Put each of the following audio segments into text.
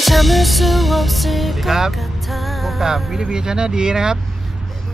สวัสดีครับพบกับวิทีวีชาแนลดีนะครับ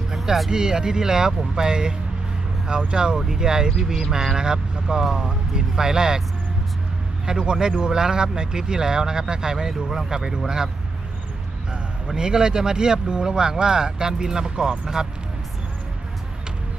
หลังจากที่อาทิตย์ที่แล้วผมไปเอาเจ้า DJI PV มานะครับ แล้วก็บินไฟแรก ให้ทุกคนได้ดูไปแล้วนะครับ ในคลิปที่แล้วนะครับ ถ้าใครไม่ได้ดูก็ลองกลับไปดูนะครับวันนี้ก็เลยจะมาเทียบดูระหว่างว่าการบินลำประกอบนะครับ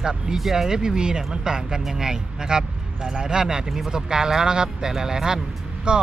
กับ DJI FPV เนี่ยมันต่างกันยังไงนะครับ หลายๆ ท่านอาจจะมีประสบการณ์แล้วนะครับ แต่หลาย ๆ ท่านก็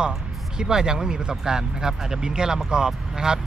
คิดว่ายังไม่มีประสบการณ์นะครับ อาจจะบินแค่ลำประกอบนะครับ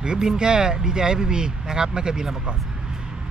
หรือบินแค่ DJI FPV นะครับ ไม่เคยบินลำประกอบ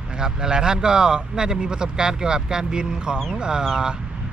นะครับ หลาย ๆ ท่านก็น่าจะมีประสบการณ์เกี่ยวกับการบินของ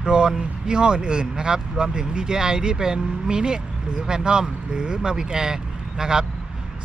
โดรนยี่ห้ออื่น ๆ นะครับ รวมถึง DJI ที่เป็นมินิหรือ Phantom หรือ Mavic Air นะครับ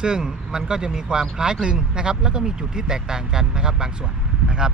ซึ่งมันก็จะมีความคล้ายคลึงนะครับ แล้วก็มีจุดที่แตกต่างกันนะครับ บางส่วนนะครับ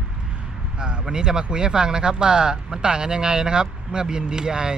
วันนี้จะมาคุยให้ฟังนะครับว่ามันต่างกันยังไงนะครับ เมื่อบิน DJI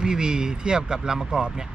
FPV เทียบกับลำประกอบเนี่ย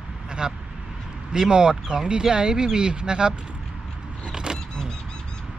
รีโมทของ DJI FPV นะครับ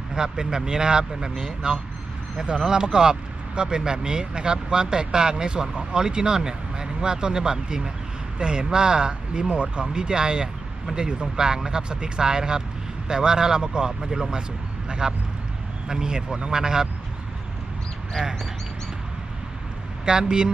นะครับเป็นแบบนี้นะครับเป็นแบบนี้เนาะในส่วนของลำประกอบก็เป็นแบบนี้นะครับ ความแตกต่างในส่วนของออริจินอลเนี่ยหมายถึงว่าต้นฉบับจริงเนี่ยจะเห็นว่ารีโมทของ DJI อะมันจะอยู่ตรงกลางนะครับสติ๊กซ้ายนะครับ แต่ว่าถ้าลำประกอบมันจะลงมาสุดนะครับ มันมีเหตุผลของมันนะครับ การบิน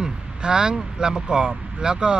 ทั้งลำประกอบแล้วก็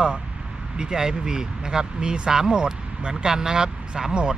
DJI PV นะครับ มี 3 โหมด เหมือนกันนะครับ3โหมด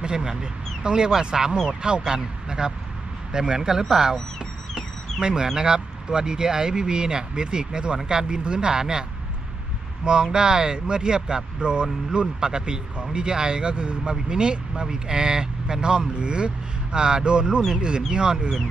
ไม่ใช่เหมือนดิต้องเรียกว่า3โหมดเท่ากันนะครับ แต่เหมือนกันหรือเปล่า ไม่เหมือนนะครับ ตัว DJI PV เนี่ยเบสิกในส่วนของการบินพื้นฐานเนี่ยมองได้เมื่อเทียบกับโดรนรุ่นปกติของ DJI ก็คือ Mavic Mini Mavic Air Phantom หรืออโดรนรุ่นอื่นๆที่ห้ออื่น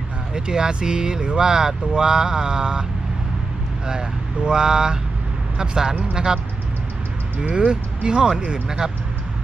HJRC หรือว่าตัวออะไรอะตัวทับสันนะครับ หรือยี่ห้ออื่นๆนะครับ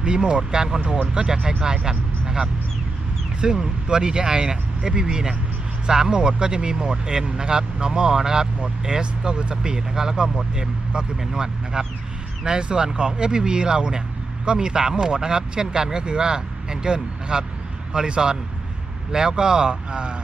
รีโมทการคอนโทรลก็จะคล้ายๆกันนะครับ ซึ่งตัว DJI เนี่ย FPV เนี่ยสามโหมดก็จะมีโหมด N นะครับ normal นะครับโหมด S ก็คือ speed นะครับแล้วก็โหมด M ก็คือ manual นะครับ ในส่วนของ FPV เราเนี่ยก็มี 3 โหมดนะครับ เช่นกันก็คือว่า Angle นะครับ Horizon แล้วก็อา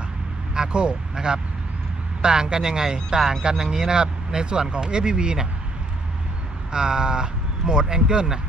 Arco นะครับ ต่างกันยังไงต่างกันอย่างนี้นะครับ ในส่วนของ FPV เนี่ยโหมด Angle น่ะ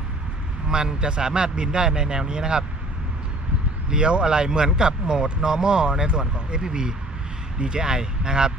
มันจะสามารถบินได้ในแนวนี้นะครับ เลี้ยวอะไรเหมือนกับโหมด normal ในส่วนของ FPV DJI นะครับ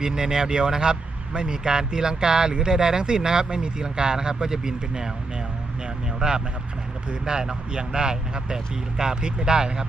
บินในแนวเดียวนะครับ ไม่มีการตีลังกาหรือใดๆทั้งสิ้นนะครับ ไม่มีตีลังกานะครับ ก็จะบินเป็นแนวแนวแนวแนวราบนะครับ ขนานกับพื้นได้เนาะเอียงได้นะครับ แต่ตีลังกาพลิกไม่ได้นะครับ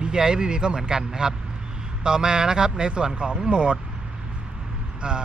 DJI FPV ก็เหมือนกันนะครับ ต่อมานะครับในส่วนของโหมด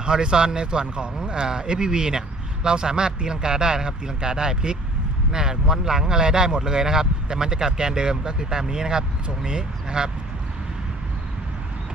ฮอริซอนในส่วนของ FPV เนี่ย เราสามารถตีลังกาได้นะครับ ตีลังกาได้พลิกหน้าม้วนหลังอะไรได้หมดเลยนะครับ แต่มันจะกลับแกนเดิมก็คือตามนี้นะครับทรงนี้นะครับ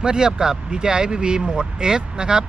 เมื่อเทียบกับ DJI FPV โหมด S นะครับ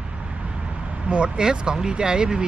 โหมด S ของ DJI FPV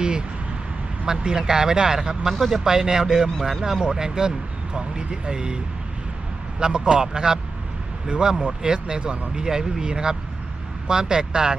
มันตีลังกาไม่ได้นะครับ มันก็จะไปแนวเดิมเหมือนโหมด Angle ของ DJI ลำประกอบนะครับ หรือว่าโหมด S ในส่วนของ DJI FPV นะครับ ความแตกต่าง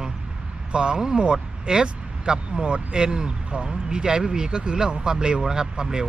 ของโหมด S กับโหมด N ของ DJI PV ก็คือเรื่องของความเร็วนะครับ ความเร็ว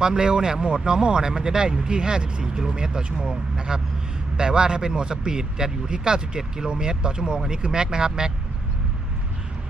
ความเร็วเนี่ยโหมด normal เนี่ยมันจะได้อยู่ที่ 54 กิโลเมตรต่อชั่วโมงนะครับ แต่ว่าถ้าเป็นโหมดสปีดจะอยู่ที่ 97 กิโลเมตรต่อชั่วโมง อันนี้คือแม็กนะครับแม็ก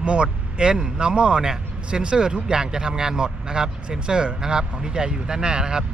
โหมด N normal เนี่ยเซนเซอร์ทุกอย่างจะทำงานหมดนะครับ เซนเซอร์นะครับของ DJI อยู่ด้านหน้านะครับ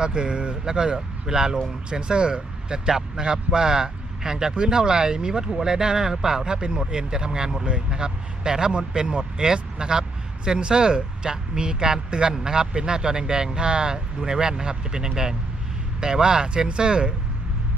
ก็คือแล้วก็เวลาลงเซนเซอร์จะจับนะครับว่า ห่างจากพื้นเท่าไหร่ มีวัตถุอะไรด้านหน้าหรือเปล่า ถ้าเป็นโหมด N จะทำงานหมดเลยนะครับ แต่ถ้ามันเป็นโหมด S นะครับเซนเซอร์จะมีการเตือนนะครับ เป็นหน้าจอแดงๆ ถ้าดูในแว่นนะครับ จะเป็นแดงๆ แต่ว่าเซนเซอร์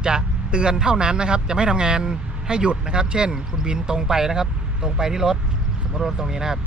จะเตือนเท่านั้นนะครับ จะไม่ทำงานให้หยุดนะครับ เช่น คุณบินตรงไปนะครับ ตรงไปที่รถ สมมติรถตรงนี้นะครับ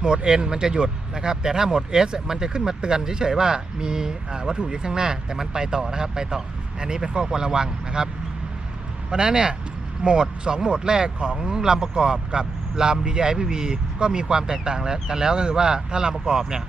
โหมด N มันจะหยุดนะครับ แต่ถ้าโหมด S มันจะขึ้นมาเตือนเฉยๆว่ามีวัตถุอยู่ข้างหน้า แต่มันไปต่อนะครับ ไปต่อ อันนี้เป็นข้อควรระวังนะครับ เพราะนั้นเนี่ยโหมด 2 โหมดแรกของลำประกอบกับลำ DJI PV ก็มีความแตกต่างแล้วกันแล้วก็คือว่าถ้าลำประกอบเนี่ย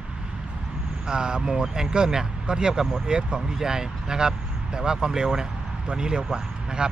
โหมด Angle เนี่ยก็เทียบกับโหมด S ของ DJI นะครับ แต่ว่าความเร็วเนี่ยตัวนี้เร็วกว่านะครับ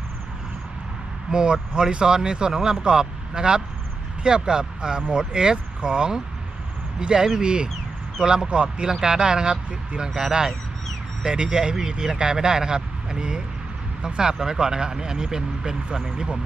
โหมด Horizon ในส่วนของลำประกอบนะครับ เทียบกับโหมด S ของ DJI PV ตัวลำประกอบตีลังกาได้นะครับตีตีลังกาได้ แต่ DJI PV ตีลังกาไม่ได้นะครับ อันนี้ ต้องทราบกันไว้ก่อนนะครับ อันนี้อันนี้เป็นเป็นส่วนหนึ่งที่ผม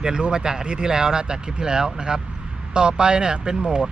เรียนรู้มาจากอาทิตย์ที่แล้วนะจากคลิปที่แล้วนะครับ ต่อไปเนี่ยเป็นโหมด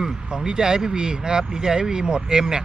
M ของ DJI PV นะครับ DJI PV โหมด M เนี่ย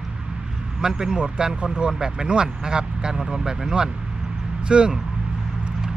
มันเป็นโหมดการคอนโทรลแบบแมนนวลนะครับ การคอนโทรลแบบแมนนวลซึ่ง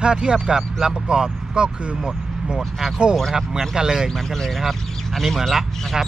ถ้าเทียบกับลำประกอบก็คือโหมดโหมดอาโคนะครับ เหมือนกันเลยเหมือนกันเลยนะครับ อันนี้เหมือนละนะครับ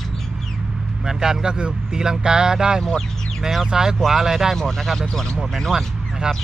เหมือนกันก็คือตีลังกาได้หมด แนวซ้ายขวาอะไรได้หมดนะครับ ในส่วนของโหมดแมนนวลนะครับ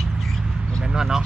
มดแมนนวลเนาะ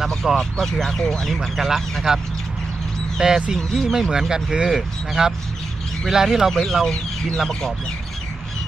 ลำประกอบก็คืออาโคอันนี้เหมือนกันละนะครับ แต่สิ่งที่ไม่เหมือนกันคือนะครับ เวลาที่เราไปเราบินลำประกอบเนี่ย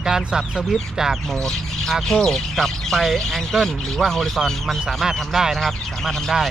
การสับสวิตช์จากโหมดอาโคกลับไปแองเกิลหรือว่าโฮลิซอนมันสามารถทำได้นะครับ สามารถทำได้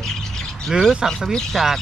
หรือสับสวิตช์จาก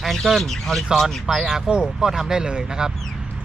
แองเกิลฮอลิซอนไปอาโคก็ทำได้เลยนะครับ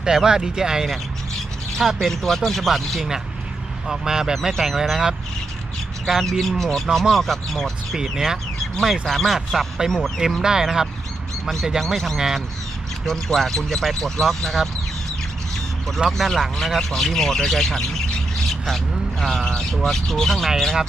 แต่ว่า DJI เนี่ย ถ้าเป็นตัวต้นฉบับจริงๆเนี่ยออกมาแบบไม่แต่งเลยนะครับ การบินโหมด normal กับโหมด speed เนี้ยไม่สามารถสับไปโหมด M ได้นะครับ มันจะยังไม่ทำงาน จนกว่าคุณจะไปปลดล็อกนะครับ ปลดล็อกด้านหลังนะครับ ของรีโมทโดยการขันขันตัวสกรูข้างในนะครับ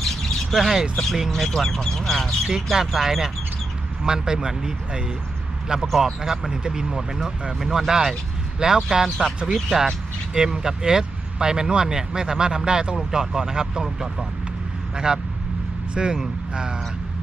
เพื่อให้สปริงในส่วนของอสติ๊กด้านซ้ายเนี่ยมันไปเหมือนดีไอลำประกอบนะครับ มันถึงจะบินโหมดเมนนวลได้ แล้วการสับสวิตช์จาก M กับ S ไปแมนนวลเนี่ยไม่สามารถทำได้ต้องลงจอดก่อนนะครับ ต้องลงจอดก่อน นะครับ ซึ่ง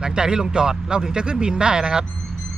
หลังจากที่ลงจอดเราถึงจะขึ้นบินได้นะครับ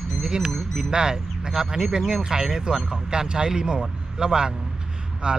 ถึงจะขึ้นบินได้นะครับ อันนี้เป็นเงื่อนไขในส่วนของการใช้รีโมทระหว่าง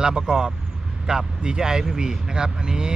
ลำประกอบกับ DJI PV นะครับ อันนี้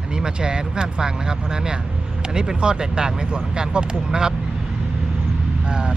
อันนี้มาแชร์ทุกท่านฟังนะครับ เพราะนั้นเนี่ย อันนี้เป็นข้อแตกต่างในส่วนของการควบคุมนะครับ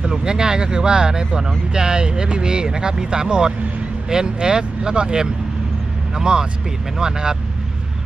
สรุปง่ายๆ ก็คือว่าในส่วนของ DJI FPV นะครับ มี 3 โหมด N S แล้วก็ M normal speed manual นะครับ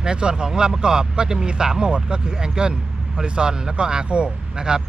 ในส่วนของลำประกอบก็จะมี 3 โหมดก็คือ angle horizon แล้วก็ arco นะครับ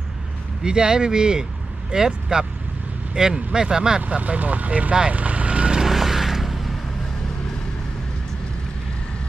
DJI FPV S กับ N ไม่สามารถสับไปโหมด M ได้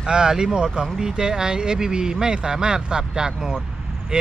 อ่ารีโมทของ DJI APV ไม่สามารถสับจากโหมด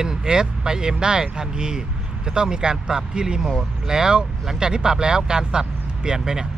N S ไป M ได้ทันที จะต้องมีการปรับที่รีโมทแล้วหลังจากที่ปรับแล้วการสับเปลี่ยนไปเนี่ย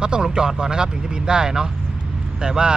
ก็ต้องลงจอดก่อนนะครับ ถึงจะบินได้เนาะแต่ว่า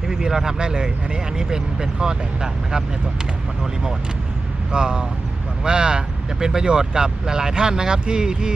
APV เราทำได้เลย อันนี้อันนี้เป็นเป็นข้อแตกต่างนะครับ ในส่วนของคอนโทรลรีโมทก็หวังว่าจะเป็นประโยชน์กับหลาย ๆ ท่านนะครับที่ที่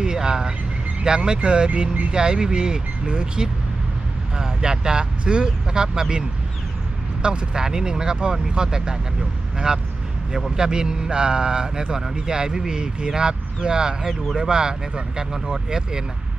ยังไม่เคยบิน DJI APV หรือคิดออยากจะซื้อนะครับมาบินต้องศึกษานิดนึงนะครับ เพราะมันมีข้อแตกต่างกันอยู่นะครับ เดี๋ยวผมจะบินในส่วนของ DJI PV อีกทีนะครับ เพื่อให้ดูได้ว่าในส่วนของการคอนโทรล SN นะอ่า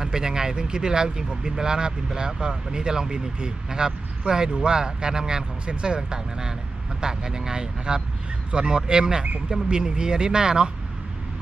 มันเป็นยังไง ซึ่งคลิปที่แล้วจริงผมบินไปแล้วนะครับบินไปแล้วก็วันนี้จะลองบินอีกทีนะครับเพื่อให้ดูว่าการทำงานของเซ็นเซอร์ต่างๆนานาเนี่ยมันต่างกันยังไงนะครับส่วนโหมด M เนี่ยผมจะมาบินอีกทีอาทิตย์หน้าเนาะ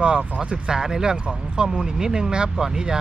ก็ขอศึกษาในเรื่องของข้อมูลอีกนิดนึงนะครับ ก่อนที่จะ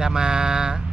จะมา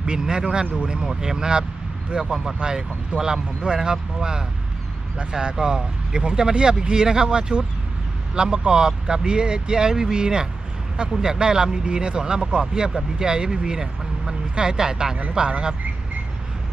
บินให้ทุกท่านดูในโหมด M นะครับเพื่อความปลอดภัยของตัวลำผมด้วยนะครับ เพราะว่าราคาก็เดี๋ยวผมจะมาเทียบอีกทีนะครับ ว่าชุดลำประกอบกับ DJI PV เนี่ย ถ้าคุณอยากได้ลำดีๆในส่วนลำประกอบเทียบกับ DJI PV เนี่ยมันมันมีค่าใช้จ่ายต่างกันหรือเปล่านะครับ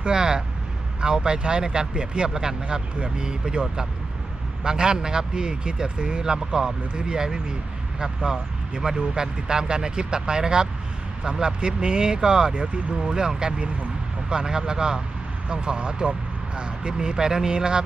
เพื่อเอาไปใช้ในการเปรียบเทียบแล้วกันนะครับเผื่อมีประโยชน์กับบางท่านนะครับ ที่คิดจะซื้อลำประกอบหรือซื้อ DJI PV นะครับ ก็เดี๋ยวมาดูกันติดตามกันในคลิปตัดไปนะครับสำหรับคลิปนี้ก็เดี๋ยวดูเรื่องของการบินผมผมก่อนนะครับ แล้วก็ต้องขอจบอคลิปนี้ไปเท่านี้แล้วครับ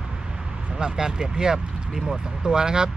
สำหรับการเปรียบเทียบรีโมท2ตัวนะครับ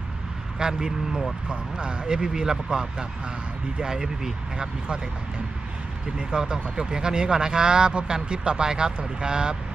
การบินโหมดของอ่า FPV ลำประกอบกับอ่า DJI FPV นะครับ มีข้อแตกต่างกัน คลิปนี้ก็ต้องขอจบเพียงเท่านี้ก่อนนะครับ พบกันคลิปต่อไปครับ สวัสดีครับ